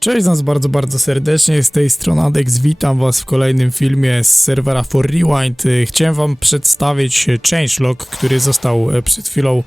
Cześć nas bardzo, bardzo serdecznie, z tej strony Adex, witam was w kolejnym filmie z serwera For Rewind. Y, Chciałem wam przedstawić e, changelog, który został e, przed chwilą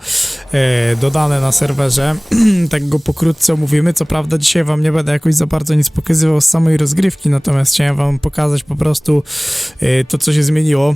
e, dodany na serwerze. tak go pokrótce omówimy, co prawda dzisiaj wam nie będę jakoś za bardzo nic pokazywał z samej rozgrywki, natomiast chciałem wam pokazać po prostu e, to, co się zmieniło.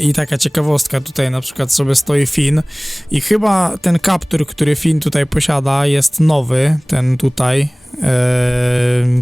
I taka ciekawostka, tutaj na przykład sobie stoi Fin i chyba ten kaptur, który Fin tutaj posiada jest nowy, ten tutaj,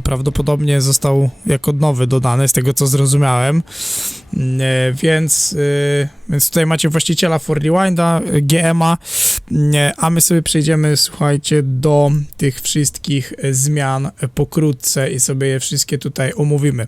prawdopodobnie został jako nowy dodany, z tego co zrozumiałem, więc, e, więc tutaj macie właściciela For Rewinda, GMA, a. My sobie przejdziemy, słuchajcie, do tych wszystkich zmian pokrótce i sobie je wszystkie tutaj omówimy.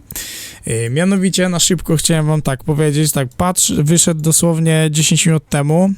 E, Mianowicie na szybko chciałem wam tak powiedzieć, tak patrz, wyszedł dosłownie 10 minut temu,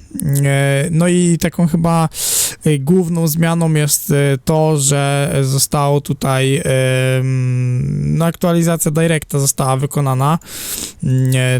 e, no i taką chyba e, główną zmianą jest to, że zostało tutaj no aktualizacja Directa została wykonana,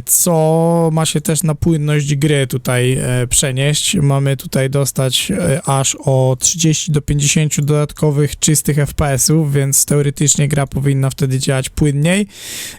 co ma się też na płynność gry tutaj e, przenieść. Mamy tutaj dostać e, aż o 30 do 50 dodatkowych czystych FPS-ów, więc teoretycznie gra powinna wtedy działać płynniej.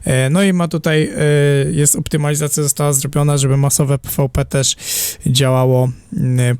E, No i ma tutaj, jest optymalizacja została zrobiona, żeby masowe PvP też działało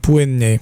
płynniej.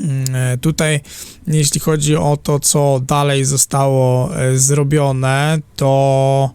Mm, Tutaj, jeśli chodzi o to, co dalej zostało zrobione, to,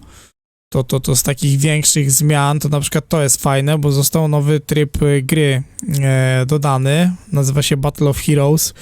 to, to, to z takich większych zmian, to na przykład to jest fajne, bo został nowy tryb e, gry e, dodany, nazywa się Battle of Heroes.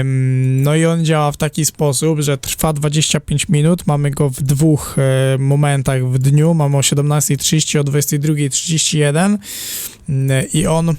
Ym, No i on działa w taki sposób, że trwa 25 minut, mamy go w dwóch e, momentach w dniu, mamy o 17.30, o 22.31 Yy, i on e,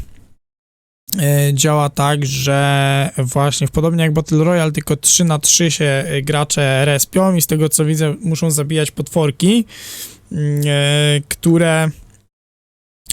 działa tak, że właśnie podobnie jak Battle Royale, tylko 3 na 3 się e, gracze respią i z tego co widzę muszą zabijać potworki, mm, e, które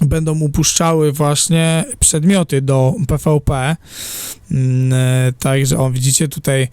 będą upuszczały właśnie przedmioty do PvP. Mm, e, Także, o, widzicie tutaj, e,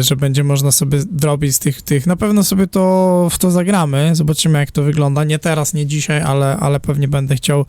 że będzie można sobie zrobić z tych, tych. Na pewno sobie to w to zagramy. Zobaczymy, jak to wygląda. Nie teraz, nie dzisiaj, ale, ale pewnie będę chciał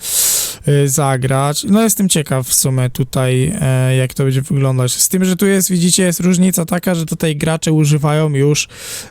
y, zagrać. No, jestem ciekaw w sumie tutaj, e, jak to będzie wyglądać. Z tym, że tu jest, widzicie, jest różnica taka, że tutaj gracze używają już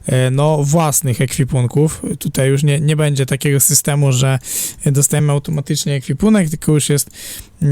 e, no, własnych ekwipunków. Tutaj już nie, nie będzie takiego systemu, że dostajemy automatycznie ekwipunek, tylko już jest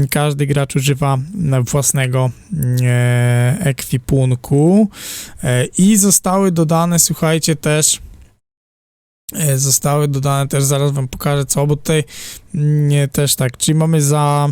każdy gracz używa własnego e, ekwipunku e, i zostały dodane, słuchajcie, też e, zostały dodane też, zaraz wam pokażę co, bo tutaj mm, też tak, czyli mamy za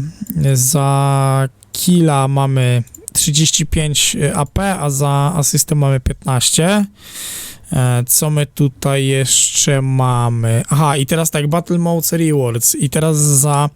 za killa mamy 35 AP, a za asystę mamy 15. E, Co my tutaj jeszcze mamy? Aha, i teraz tak, Battle Modes Rewards. I teraz za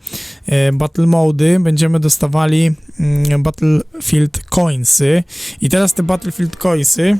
e, Battle Mody będziemy dostawali mm, Battlefield Coinsy. I teraz te Battlefield Coinsy.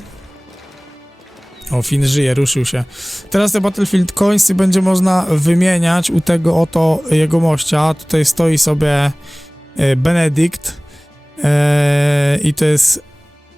O, Finn żyje, ruszył się. Teraz te Battlefield Coinsy będzie można wymieniać u tego oto jegomościa. Tutaj stoi sobie e, Benedict. I to jest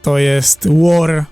to jest War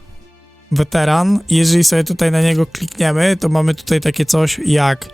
weteran. Jeżeli sobie tutaj na niego klikniemy, to mamy tutaj takie coś jak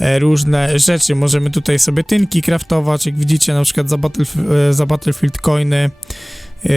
e, różne rzeczy. Możemy tutaj sobie tynki craftować, jak widzicie, na przykład za, Battlef e, za Battlefield coiny e,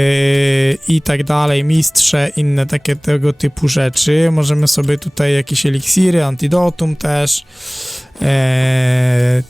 i tak dalej, mistrze, inne takie tego typu rzeczy. Możemy sobie tutaj jakieś eliksiry, antidotum też.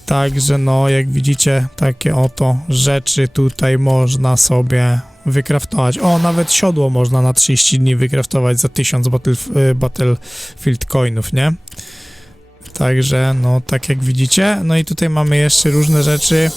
Także no, jak widzicie, takie oto rzeczy tutaj można sobie wykraftować. O, nawet siodło można na 30 dni wykraftować za 1000 battle, y, Battlefield coinów, nie? Także, no, tak jak widzicie. No i tutaj mamy jeszcze różne rzeczy.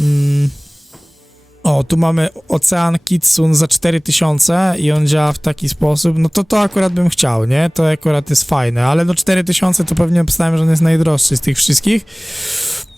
Mm. O, tu mamy Ocean Kitsun za 4000 i on działa w taki sposób. No to to akurat bym chciał, nie? To akurat jest fajne, ale no 4000 to pewnie obstałem, że on jest najdroższy z tych wszystkich.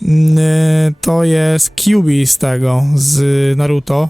Mm, y, To jest QB z tego, z Naruto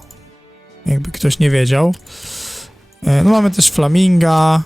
jakby ktoś nie wiedział. E, No mamy też Flaminga,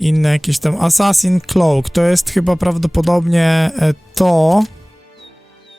inne jakieś tam Assassin Cloak, to jest chyba prawdopodobnie e, to...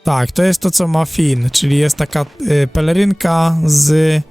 Tak, to jest to, co ma Finn, czyli jest taka e, pelerynka z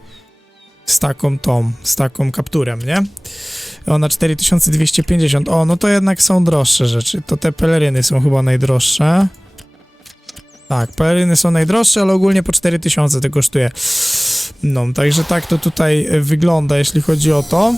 z taką tą, z taką kapturem, nie? Ona 4250. O, no to jednak są droższe rzeczy. To te peleryny są chyba najdroższe. Tak, peleryny są najdroższe, ale ogólnie po 4000 to kosztuje. No, także tak to tutaj e, wygląda, jeśli chodzi o to.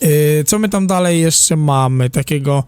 Yy, Co my tam dalej jeszcze mamy takiego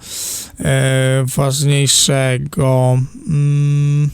e, ważniejszego? Mm,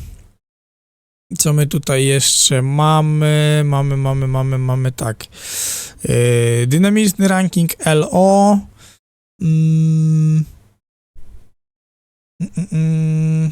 co my tutaj jeszcze mamy? Mamy, mamy, mamy, mamy tak. Dynamiczny ranking LO. Mm, mm,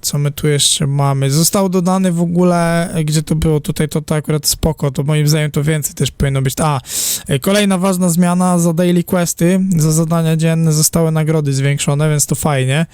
co my tu jeszcze mamy? Został dodany w ogóle, gdzie to było tutaj, to, to akurat spoko, to moim zdaniem to więcej też powinno być. A, e, kolejna ważna zmiana za daily questy, za zadania dzienne zostały nagrody zwiększone, więc to fajnie.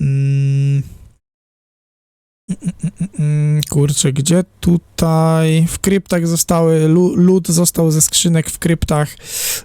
Mm, mm, mm, mm, Kurczę, gdzie tutaj w kryptach zostały, lód został ze skrzynek w kryptach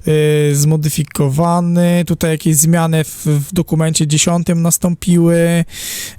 yy, zmodyfikowany, tutaj jakieś zmiany w, w dokumencie 10 nastąpiły,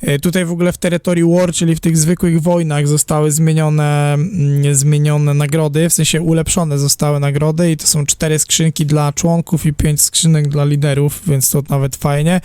yy, tutaj w ogóle w Territory War, czyli w tych zwykłych wojnach zostały zmienione, mm, zmienione nagrody, w sensie ulepszone zostały nagrody i to są cztery skrzynki dla członków i pięć skrzynek dla liderów, więc to nawet fajnie.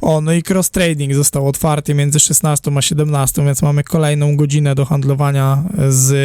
O, no i cross trading został otwarty między 16 a 17, więc mamy kolejną godzinę do handlowania z,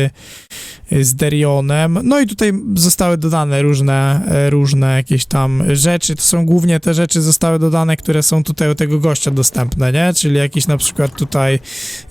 z Derionem. No i tutaj zostały dodane różne, e, różne jakieś tam rzeczy. To są głównie te rzeczy zostały dodane, które są tutaj u tego gościa dostępne, nie? Czyli jakiś na przykład tutaj,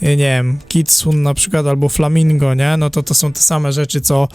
e, nie wiem, Kitsun na przykład albo Flamingo, nie? No to to są te same rzeczy, co,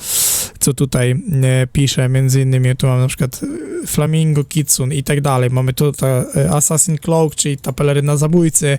co tutaj e, pisze. Między innymi tu mam na przykład Flamingo, Kitsun i tak dalej. Mamy tutaj e, Assassin Cloak, czyli ta peleryna zabójcy.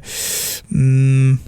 Mm,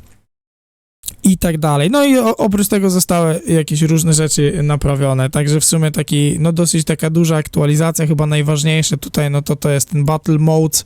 i tak dalej. No i oprócz tego zostały jakieś różne rzeczy naprawione, także w sumie taki, no dosyć taka duża aktualizacja, chyba najważniejsze tutaj, no to to jest ten Battle Mode,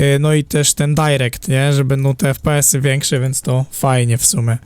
y, no i też ten Direct, nie, że będą te FPS-y większe, więc to fajnie w sumie.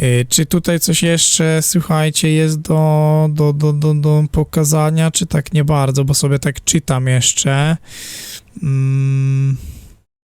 Y, Czy tutaj coś jeszcze, słuchajcie, jest do, do, do, do, do pokazania, czy tak nie bardzo, bo sobie tak czytam jeszcze. Mm,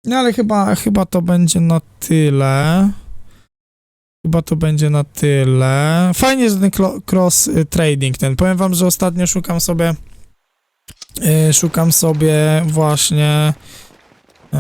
no ale chyba, chyba to będzie na tyle. Chyba to będzie na tyle. Fajnie, że ten cross y, trading ten. Powiem wam, że ostatnio szukam sobie y, szukam sobie właśnie y,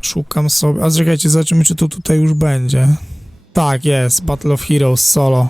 szukam sobie, a czekajcie, zobaczymy czy to tutaj już będzie. Tak, jest, Battle of Heroes solo.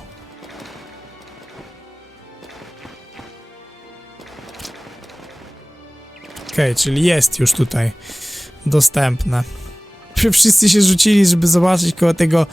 Okej, czyli jest już tutaj dostępne wszyscy się rzucili, żeby zobaczyć koło tego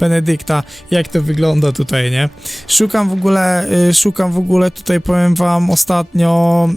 Benedykta, jak to wygląda tutaj, nie? Szukam w ogóle, y, szukam w ogóle tutaj, powiem wam, ostatnio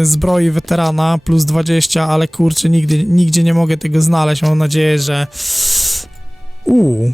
y, zbroi weterana plus 20, ale kurczę, nigdy, nigdzie nie mogę tego znaleźć, mam nadzieję, że... Uuu.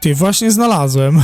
Ty, właśnie znalazłem.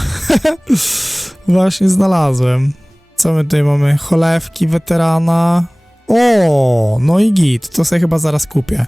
właśnie znalazłem. Co my tutaj mamy? Cholewki weterana. O, no i git, to sobie chyba zaraz kupię.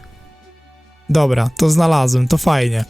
Dobra, to znalazłem, to fajnie.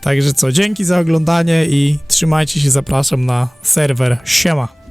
Także co, dzięki za oglądanie i trzymajcie się, zapraszam na serwer. Siema.